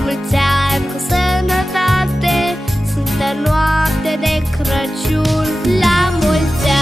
mulți ani cu sănătate Sunt noapte de Crăciun. La mulți ani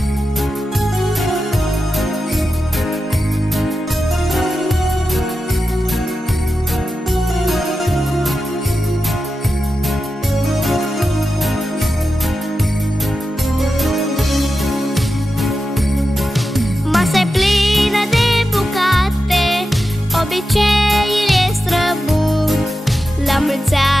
La mulți